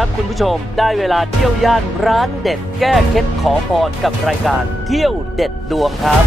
ครับคุณผู้ชมได้เวลาเที่ยวย่านร้านเด็ดแก้เคล็ดขอพรกับรายการเที่ยวเด็ดดวงครับ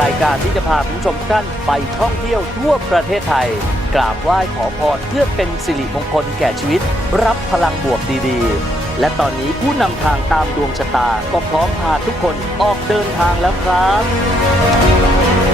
รายการที่จะพาคุณผู้ชมทุกท่านไปท่องเที่ยวทั่วประเทศไทย กราบไหว้ขอพรเพื่อเป็นสิริมงคลแก่ชีวิต รับพลังบวกดีๆ และตอนนี้ผู้นำทางตามดวงชะตา ก็พร้อมพาทุกคนออกเดินทางแล้วครับ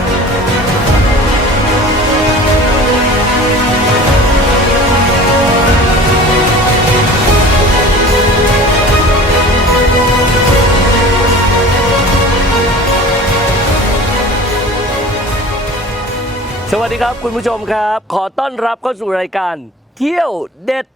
สวัสดีครับคุณผู้ชมครับ ขอต้อนรับเข้าสู่รายการ เที่ยวเด็ด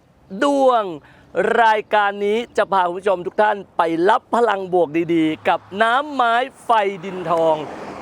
ดวง รายการนี้จะพาคุณผู้ชมทุกท่านไปรับพลังบวกดีๆ กับน้ำไม้ไฟดินทอง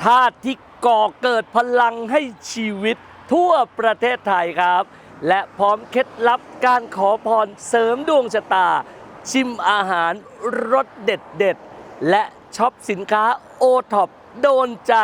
ธาตุที่ก่อเกิดพลังให้ชีวิตทั่วประเทศไทยครับ และพร้อมเคล็ดลับการขอพรเสริมดวงชะตา ชิมอาหารรสเด็ดๆและช็อปสินค้าโอท็อปโดนใจ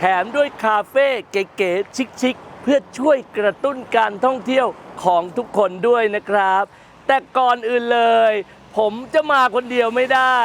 แถมด้วยคาเฟ่เก๋ๆชิคๆเพื่อช่วยกระตุ้นการท่องเที่ยวของทุกคนด้วยนะครับ แต่ก่อนอื่นเลย ผมจะมาคนเดียวไม่ได้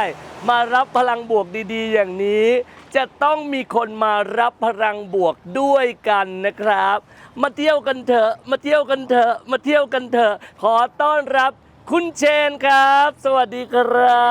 มารับพลังบวกดีๆ อย่างนี้ จะต้องมีคนมารับพลังบวกด้วยกันนะครับ มาเที่ยวกันเถอะ มาเที่ยวกันเถอะ มาเที่ยวกันเถอะ ขอต้อนรับ คุณเชนครับ สวัสดีครั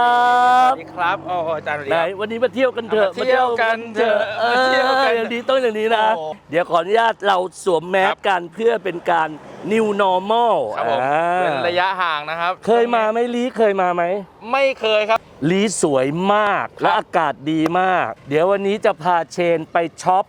สบวัสดีครับโอ้โหอาจารย์สวัสดีไหนครับ วันนี้มาเที่ยวกันเถอะมาเที่ยวกันเถอะเออมาเที่ยวกันอย่างนี้ต้องอย่างนี้นะ โอ้เดี๋ยวขออนุญาตเราสวมแมสกันเพื่อเป็นการ new normal ครับผมอ่าเป็นระยะห่างนะครับเคยมาไหมลีเคยมาไหม ไม่เคยครับ ลีสวยมากและอากาศดีมาก เดี๋ยววันนี้จะพาเชนไปช็อป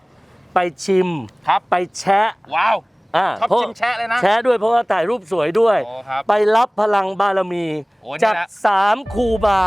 ไปชิม ครับ ไปแชะ ว้าว อ่าชอบเพราะชิมแชะเลยนะ แชะด้วยเพราะว่าถ่ายรูปสวยด้วย โอ้ครับ ไปรับพลังบารมี โอ้นี่จากแหละ สามครูบา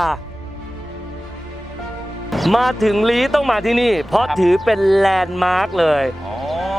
มาถึงลีต้องมาที่นี่ เพราะถือเป็นแลนด์มาร์กเลย อ๋อ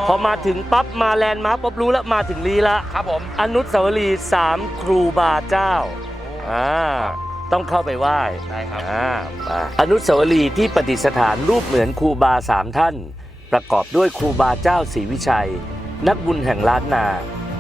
พอมาถึงปั๊บมาแลนด์มาร์กปั๊บรู้แล้วมาถึงลีละครับผมอนุสาวรีย์สามครูบาเจ้าอ่าต้องเข้าไปไหว้ ได้ครับ อ่าไปอนุสาวรีย์ที่ประดิษฐานรูปเหมือนครูบาสามท่าน ประกอบด้วยครูบาเจ้าศรีวิชัย นักบุญแห่งล้านนา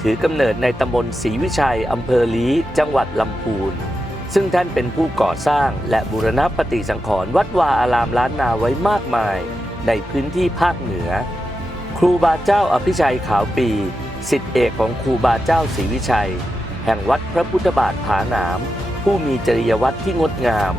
ถือกำเนิดในตำบลศรีวิชัยอำเภอลีจังหวัดลำพูน ซึ่งท่านเป็นผู้ก่อสร้างและบูรณปฏิสังขรณ์วัดวาอารามล้านนาไว้มากมาย ในพื้นที่ภาคเหนือ ครูบาเจ้าอภิชัยขาวปีสิทธิเอกของครูบาเจ้าศรีวิชัย แห่งวัดพระพุทธบาทผาหนาม ผู้มีจริยวัตรที่งดงาม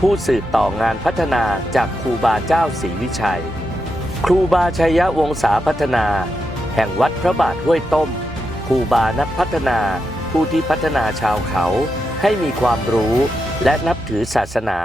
ผู้สืบต่องานพัฒนาจากครูบาเจ้าศรีวิชัย ครูบาชัยวงศาพัฒนา แห่งวัดพระบาทห้วยต้มครูบานักพัฒนาผู้ที่พัฒนาชาวเขาให้มีความรู้และนับถือศาสนา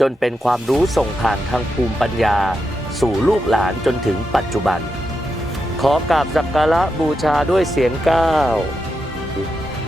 จนเป็นความรู้ส่งผ่านทางภูมิปัญญา สู่ลูกหลานจนถึงปัจจุบัน ขอกราบสักการะบูชาด้วยเสียงก้าว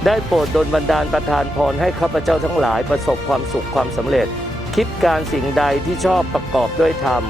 ได้โปรดดลบันดาลประทานพรให้ข้าพเจ้าทั้งหลายประสบความสุขความสำเร็จ คิดการสิ่งใดที่ชอบประกอบด้วยธรรม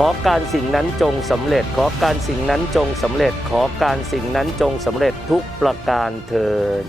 ขอการสิ่งนั้นจงสำเร็จ ขอการสิ่งนั้นจงสำเร็จ ขอการสิ่งนั้นจงสำเร็จทุกประการเทิน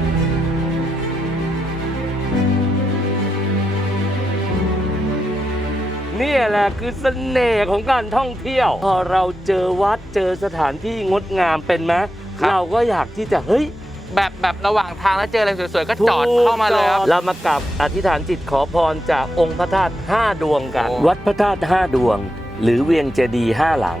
นี่แหละคือเสน่ห์ของการท่องเที่ยว พอเราเจอวัดเจอสถานที่งดงามเป็นไหมครับเราก็อยากที่จะเฮ้ย แบบแบบระหว่างทางแล้วเจออะไรสวยๆ ก็จอดเข้ามาเลยครับ เรามากราบอธิษฐานจิตขอพรจากองค์พระธาตุห้าดวงกัน โอ้ วัดพระธาตุห้าดวง หรือเวียงเจดีย์ห้าหลัง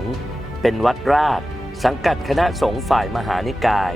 เป็นวัดราช สังกัดคณะสงฆ์ฝ่ายมหานิกาย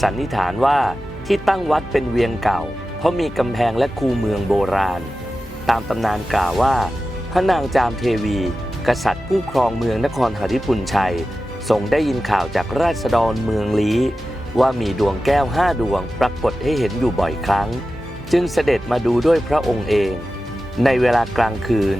สันนิษฐานว่าที่ตั้งวัดเป็นเวียงเก่า เพราะมีกำแพงและคูเมืองโบราณ ตามตำนานกล่าวว่า พระนางจามเทวี กษัตริย์ผู้ครองเมืองนครหฤพุนชัยทรงได้ยินข่าวจากราษฎรเมืองลี้ ว่ามีดวงแก้วห้าดวงปรากฏให้เห็นอยู่บ่อยครั้ง จึงเสด็จมาดูด้วยพระองค์เอง ในเวลากลางคืน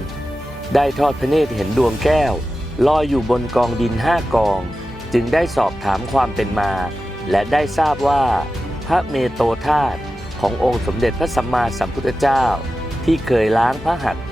ได้ทอดพระเนตรเห็นดวงแก้ว ลอยอยู่บนกองดินห้ากอง จึงได้สอบถามความเป็นมา และได้ทราบว่า พระเมโตธาตุขององค์สมเด็จพระสัมมาสัมพุทธเจ้า ที่เคยล้างพระหัตถ์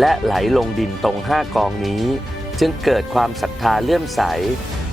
และไหลลงดินตรงห้ากองนี้ จึงเกิดความศรัทธาเลื่อมใส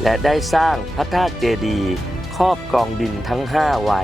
และได้สร้างพระธาตุเจดีย์ ครอบกองดินทั้งห้าไว้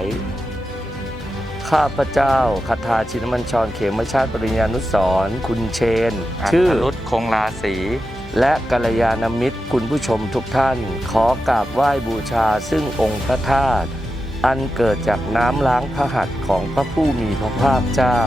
ข้าพเจ้าคาถาชินมัญชรเขมชาติปริญญานุสรณ์คุณเชน ชื่อรุตคงราศีและกัลยาณมิตรคุณผู้ชมทุกท่าน ขอกราบไหว้บูชาซึ่งองค์พระธาตุอันเกิดจากน้ำล้างพระหัตถ์ของพระผู้มีพระภาคเจ้า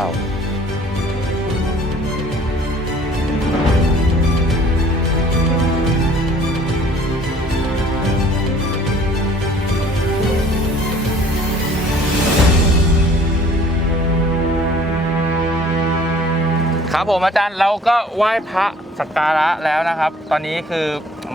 ครับผมอาจารย์เราก็ไหว้พระสักการะแล้วนะครับ ตอนนี้คือ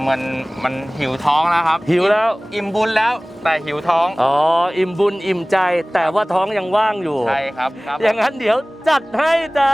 มันมันหิวท้องแล้วครับหิวแล้วอิ่มบุญแล้วแต่หิวท้องอ๋อ อิ่มบุญอิ่มใจ แต่ว่าท้องยังว่างอยู่ ใช่ครับครับอย่างนั้นเดี๋ยวจัดให้จ้า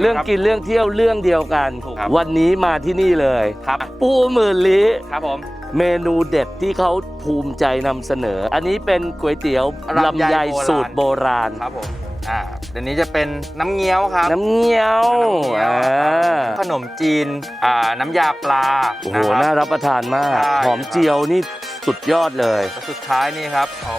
เรื่องกินเรื่องเที่ยวเรื่องเดียวกันถูกครับวันนี้มาที่นี่เลย ครับปูหมื่นลี้ครับผม เมนูเด็ดที่เขาภูมิใจนำเสนอ อันนี้เป็นก๋วยเตี๋ยวลำไยลำไยโบราณ สูตรโบราณ ครับผม อ่าเดี๋ยวนี้จะเป็นน้ำเงี้ยวครับ น้ำเงี้ยวน้ำเงี้ยวอ่าขนมจีนอ่าน้ำยาปลาโอ้โหะครับ น่ารับประทานมาก ใช่ หอมเจียวนี่สุดยอดเลยแล้วสุดท้ายนี่ครับอ๋อ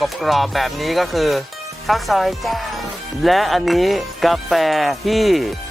กรอบๆแบบนี้ก็คือข้าวซอยเจ้า และอันนี้กาแฟที่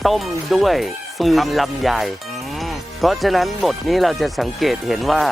ต้มด้วยฟืครันบ ลำไย อืมเพราะฉะนั้นบทนี้เราจะสังเกตเห็นว่า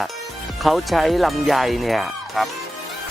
เขาใช้ลำไยเนี่ย ครับ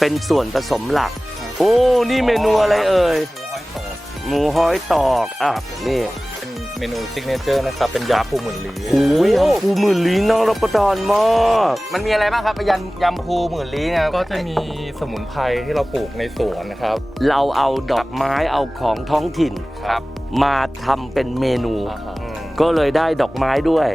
เป็นส่วนผสมหลักครับโอ้ นี่เมนูอะไรเอ่ย หมูห้อยโต หมูฮ้อยตอกอะนี่เป็นเมนูซิกเนเจอร์นะครับ เป็นยาปูหมื่นลี้โอ้ยยำปูหมื่นลี้น่ารับประทานมาก มันมีอะไรบ้างครับยำยำภูหมื่นลี้เนี่ยก็จะมีสมุนไพรที่เราปลูกในสวนนะครับ เราเอาดอกไม้เอาของท้องถิ่นครับ มาทำเป็นเมนูอ่าฮะอืมก็เลยได้ดอกไม้ด้วย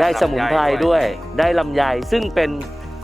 ได้สมุนไพรด้วย ได้ลำไยซึ่งเป็น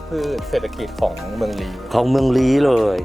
พืชเศรษฐกิจของเมืองลีของเมืองลี้เลย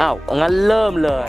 อ้าวงั้นเริ่มเลย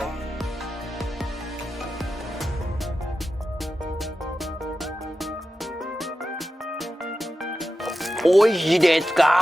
โอ้ยเด็ดกา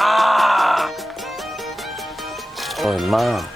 อร่อยมาก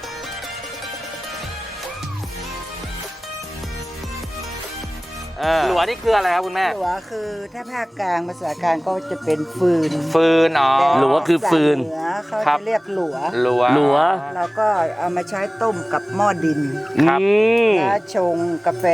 อ่าหลัวนี่คืออะไรครับคุณแม่ หลัวคือถ้าภาคกลางภาษากลางก็จะเป็นฟืนฟืนอ๋อแต่หลัวคือฟืนภาษาเหนือเขาครับ จะเรียกหลัว หลัวหลัว เราก็เอามาใช้ต้มกับหม้อดินครับอืม แล้วชงกาแฟ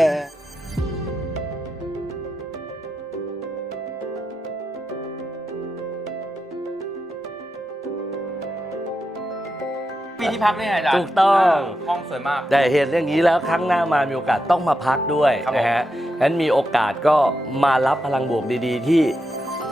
พักเนี่ยอาจารย์ถูกต้อง ห้องสวยมาก แต่เห็นอย่างนี้แล้วครั้งหน้ามามีโอกาสต้องมาพักด้วยครับผม นะฮะงั้นมีโอกาสก็มารับพลังบวกดีๆ ที่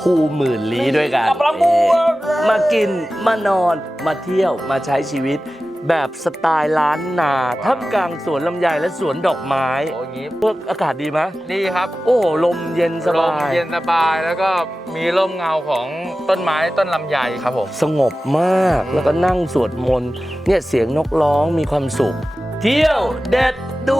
ภูหมื่นลี้ด้วยกัน กับพลังบวกเอ่อมากินมานอนมาเที่ยวมาใช้ชีวิต แบบสไตล์ล้านนาท่ามกลางสวนลำไยและสวนดอกไม้โอ้อยางงี้พวกอากาศดีไหมดีครับโอ้โหลมเย็นสลบามย เย็นสบายแล้วก็มีร่มเงาของต้นไม้ต้นลำไยครับผม สงบมากแล้วก็นั่งสวดมนต์เนี่ยเสียงนกร้องมีความสุข เที่ยวเด็ดด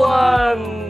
วงถึง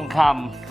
งค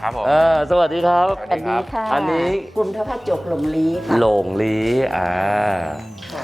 ครับผมำเออสวัสดีครับอันนี้ค่ะอันนี้ กลุ่มทพจกหลงลีค่ะโหลงลีอ่า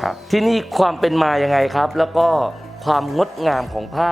ครับ ที่นี่ความเป็นมายังไงครับ แล้วก็ความงดงามของผ้า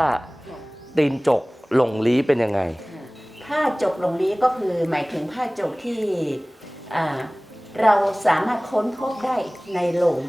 ตีนจกหลงลีเป็นยังไง ผ้าจกหลงลีก็คือหมายถึงผ้าจกที่อ่าเราสามารถค้นพบได้ในโหลง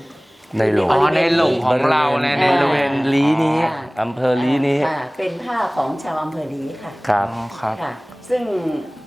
ในหลงอ๋อในหลงของเราในในบริเวณลีนี้อ่า อำเภอลีนี้อ่าเป็นผ้าของชาวอำเภอลีค่ะครับ อ๋อครับ ค่ะ ซึ่ง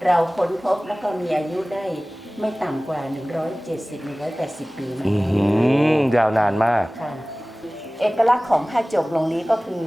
เราค้นพบแล้วก็มีอายุได้ไม่ต่ำกว่า 170-180 ปีมาอืแล้วมยาวนานมาก ค่ะ เอกลักษณ์ของผ้าจกลงนี้ก็คือ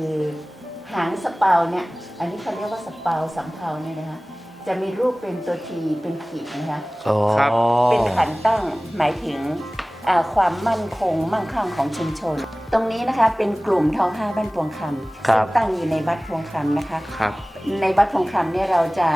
หางสเปาเนี่ย อันนี้เขาเรียกว่าสเปาสำเภาเนี่ยนะคะ จะมีรูปเป็นตัวทีเป็นขีดนะคะ อ๋อ ครับ เป็นขันตั้งหมายถึงอ่า ความมั่นคงมั่งคั่งของชุมชน ตรงนี้นะคะเป็นกลุ่มทอผ้าบ้านพวงคำครับ ซึ่งตั้งอยู่ในวัดพวงคำนะคะ ครับ ในวัดพวงคำเนี่ยเราจะ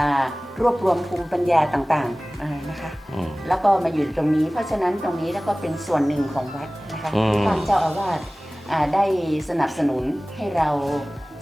รวบรวมภูมิปัญญาต่างๆอ่านะคะ อืม แล้วก็มาอยู่ตรงนี้เพราะฉะนั้นตรงนี้แล้วก็เป็นส่วนหนึ่งของวัดนะคะอืม ท่านเจ้าอาวาสอ่าได้สนับสนุนให้เรา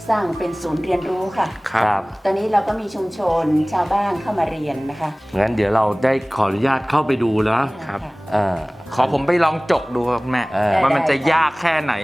สร้างเป็นศูนย์เรียนรู้ค่ะครับ ตอนนี้เราก็มีชุมชนชาวบ้านเข้ามาเรียนนะคะงั้นเดี๋ยวเราได้ขออนุญาตเข้าไปดูนะครับะอ่า ขอผมไปลองจกดูครับแม่ว่ามันจะยากแค่ไหน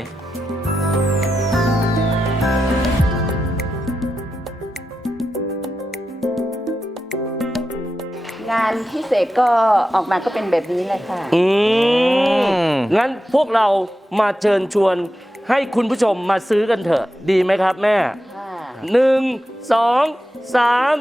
งานพิเศษก็ออกมาก็เป็นแบบนี้เลยค่ะ อืมงั้นพวกเรามาเชิญชวนให้คุณผู้ชมมาซื้อกันเถอะ ดีไหมครับแม่หนึ่งสองสาม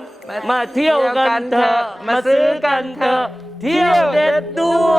มาเที่ยวกันเถอะ มาซื้อกันเถอะ เที่ยวเด็ดดว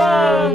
ง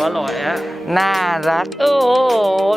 วะหล่อแอะน่ารัก โอ้โห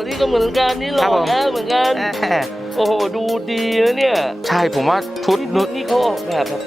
นี่ก็เหมือนกันนี่หล่ครัอบผมแอะเหมือนกันแอะโอ้โหดูดีนะเนี่ย ใช่ผมว่าชุดนี่นุดนี่เขาออกแบบแบบ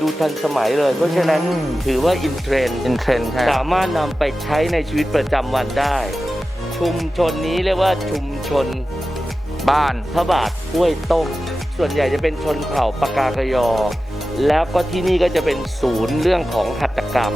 ดูทันสมัยเลย เพราะฉะนั้นอืมถือว่าอินเทรนด์อินเทรนด์ใช่สามารถนำไปใช้ในชีวิตประจำวันได้ ชุมชนนี้เรียกว่าชุมชนบ้านพระบาทห้วยต้มส่วนใหญ่จะเป็นชนเผ่าปากากยอ แล้วก็ที่นี่ก็จะเป็นศูนย์เรื่องของหัตถกรรม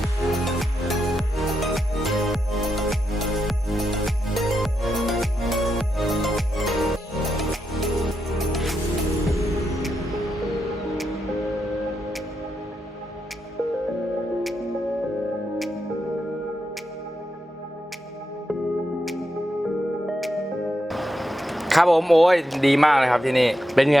ครับผมโอ้ยดีมากเลยครับที่นี่ เป็นไง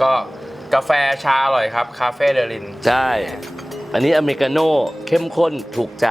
ก็กาแฟชาอร่อยครับ คาเฟ่เดลิน ใช่ อันนี้อเมริกาโน่เข้มข้นถูกใจ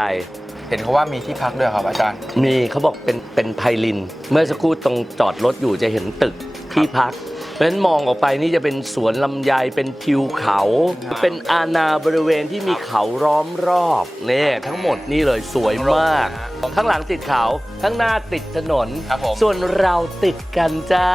เห็นเขาว่ามีที่พักด้วยครับอาจารย์ มีเขาบอกเป็นเป็นไพลิน เมื่อสักครู่ตรงจอดรถอยู่จะเห็นตึกที่พัก เพราะฉะนั้นมองออกไปนี่จะเป็นสวนลำไยเป็นทิวเขาครับเป็นอาณาบริเวณที่มีเขาล้อมรอบเนี่ยทั้งหมดนี่เลยสวยมาก ข้างหลังติดเขา ข้างหน้าติดถนน ครับผม ส่วนเราติดกันจ้า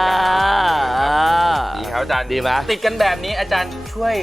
ดีครับอาจารย์ดีไหมติดกันแบบนี้อาจารย์ช่วย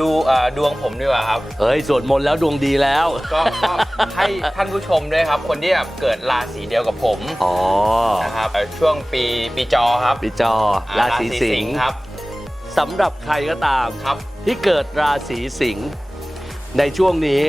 ดูเอ่อดวงผมดีกว่าครับ เฮ้ยสวดมนต์แล้วดวงดีแล้ว ก็ก็ ให้ท่านผู้ชมด้วยครับ คนที่แบบเกิดราศีเดียวกับผมอ๋อนะครับเอ่อช่วงปีปีจอครับปีจอราศีสิงห์ครับสำหรับใครก็ตาม ครับ ที่เกิดราศีสิงห์ในช่วงนี้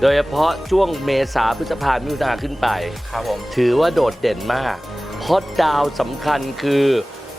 โดยเฉพาะช่วงเมษาพฤษภามิถุนาขึ้นไป ครับผม ถือว่าโดดเด่นมาก เพราะดาวสำคัญคือ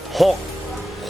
6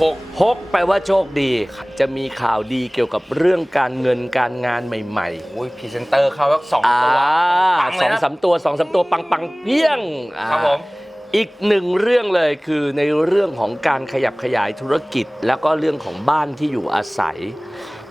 หก6แปลว่าโชคดี จะมีข่าวดีเกี่ยวกับเรื่องการเงินการงานใหม่โอ้ยพรีเซนเตอร์เข้าสักสองๆอ่าตัวปังสเลอยงนะสามตัวสองสามตัวปังปังๆเพี้ยงอ่า ครับผม อีกหนึ่งเรื่องเลยคือในเรื่องของการขยับขยายธุรกิจ แล้วก็เรื่องของบ้านที่อยู่อาศัย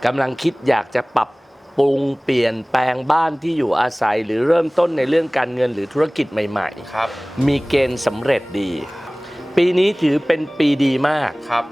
กำลังคิดอยากจะปรับปรุงเปลี่ยนแปลงบ้านที่อยู่อาศัย หรือเริ่มต้นในเรื่องการเงินหรือธุรกิจใหม่ ครับ ๆ มีเกณฑ์สำเร็จดี ปีนี้ถือเป็นปีดีมาก ครับ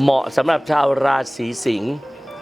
เหมาะสำหรับชาวราศีสิงห์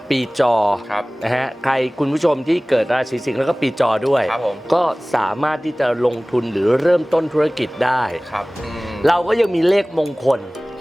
ปีจอครับนะฮะใครคุณผู้ชมที่เกิดราศีสิงห์แล้วก็ปีจอด้วย ครับผม ก็สามารถที่จะลงทุนหรือเริ่มต้นธุรกิจได้ ครับอืมเราก็ยังมีเลขมงคล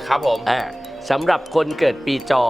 ครับผม อ่าสำหรับคนเกิดปีจอ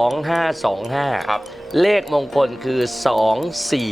2525ครับเลขมงคลคือ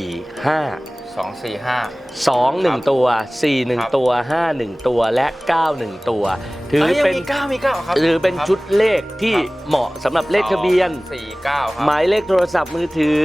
245 สองสี่ห้า2 1ตัว4ครับ1ตัว5 1ตัวและ9 1ตัว ถือเอ้ยยังเป็นมีเก้ามีเก้าครับ ถือเป็นครับชุดเลขที่ครับ เหมาะสำหรับเลขทะเบียน สี่เก้าครับหมายเลขโทรศัพท์มือถือ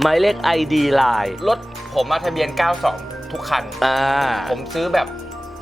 หมายเลข ID Line รถผมมาทะเบียน 92 ทุกคัน อ่า ผมซื้อแบบ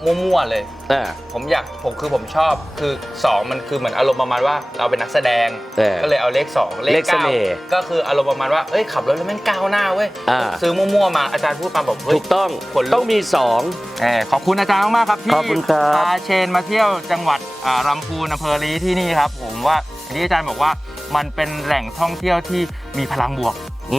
มั่วๆเลย อ่า ผมอยากผมคือผมชอบคือ 2 มันคือเหมือนอารมณ์ประมาณว่าเราเป็นนักแสดง เออก็เลยเอาเลข 2 เลเลขขเสน่ห์9ก็คืออารมณ์ประมาณว่าเอ้ยขับรถแล้วแม่งก้าวหน้าเว้ยอ่า ซื้อมั่วๆมาอาจารย์พูดมาบอกเฮ้ย ถูกต้องขนลุก ต้องมี2แหมขอบคุณอาจารย์มากๆครับที่ขอบคุณครับ พาเชนมาเที่ยวจังหวัดอ่ารำพูนอำเภอลีที่นี่ครับ ผมว่าอย่างที่อาจารย์บอกว่ามันเป็นแหล่งท่องเที่ยวที่มีพลังบวก อื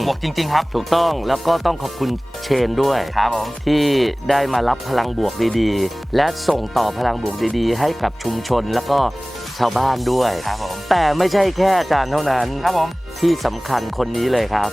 ม บวกจริง ๆ ครับ ถูกต้องแล้วก็ต้องขอบคุณเชนด้วย ครับผม ที่ได้มารับพลังบวกดีๆ และส่งต่อพลังบวกดีๆ ให้กับชุมชนแล้วก็ชาวบ้านด้วย ครับผม แต่ไม่ใช่แค่อาจารย์เท่านั้น ครับผม ที่สำคัญคนนี้เลยครับ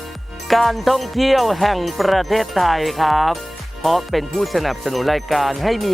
การท่องเที่ยวแห่งประเทศไทยครับ เพราะเป็นผู้สนับสนุนรายการให้มี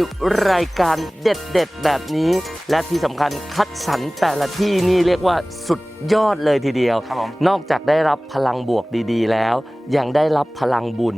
รายการเด็ดๆ แบบนี้ และที่สำคัญคัดสรรแต่ละที่นี่เรียกว่าสุดยอดเลยทีเดียว ครับผม นอกจากได้รับพลังบวกดีๆ แล้ว ยังได้รับพลังบุญ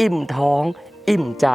อิ่มท้อง อิ่มใจ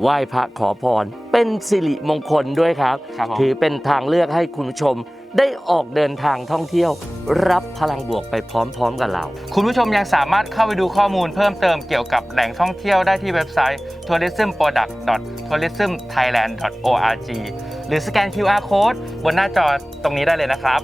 ไหว้พระขอพร เป็นสิริมงคลด้วยครับ ครับผม ถือเป็นทางเลือกให้คุณผู้ชม ได้ออกเดินทางท่องเที่ยว รับพลังบวกไปพร้อม ๆ กับเรา คุณผู้ชมยังสามารถเข้าไปดูข้อมูลเพิ่มเติมเกี่ยวกับแหล่งท่องเที่ยวได้ที่เว็บไซต์ tourismproduct.tourismthailand.org หรือสแกน QR code บนหน้าจอตรงนี้ได้เลยนะครับ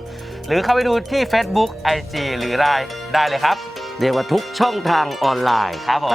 หรือเข้าไปดูที่ Facebook IG หรือ Line ได้เลยครับ เรียกว่าทุกช่องทางออนไลน์ครับผม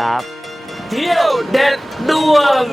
เที่ยวเด็ดดวง